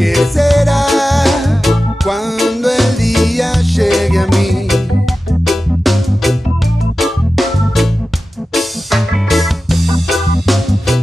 qué será cuando el día llegue a mí.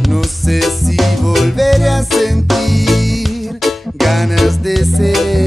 No sé si volveré a sentir ganas de ser.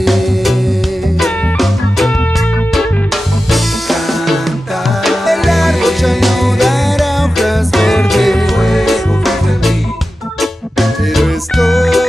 Estoy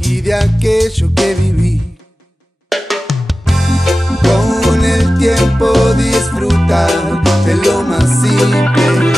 y de aquello que viví. Con el tiempo disfrutar de lo más simple,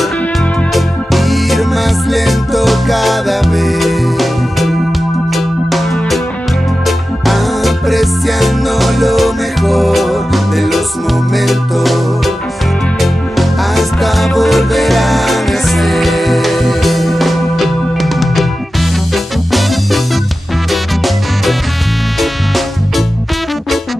ir más lento cada vez,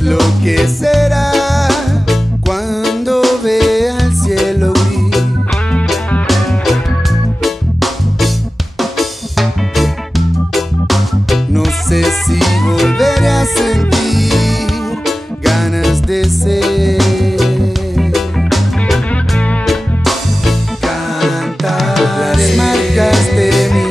lo que será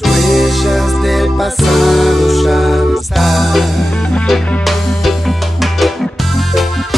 las huellas del pasado ya no están.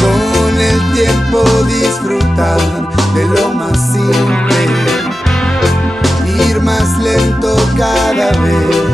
Con el tiempo disfrutar de lo más simple, ir más lento cada vez,